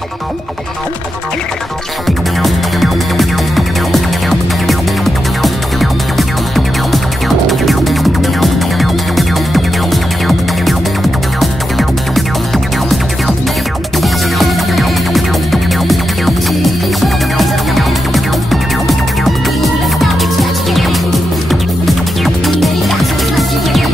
あれ?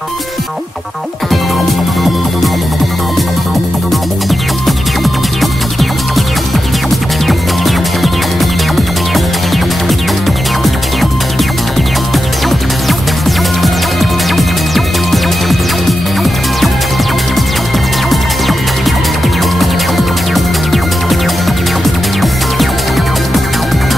Thank you.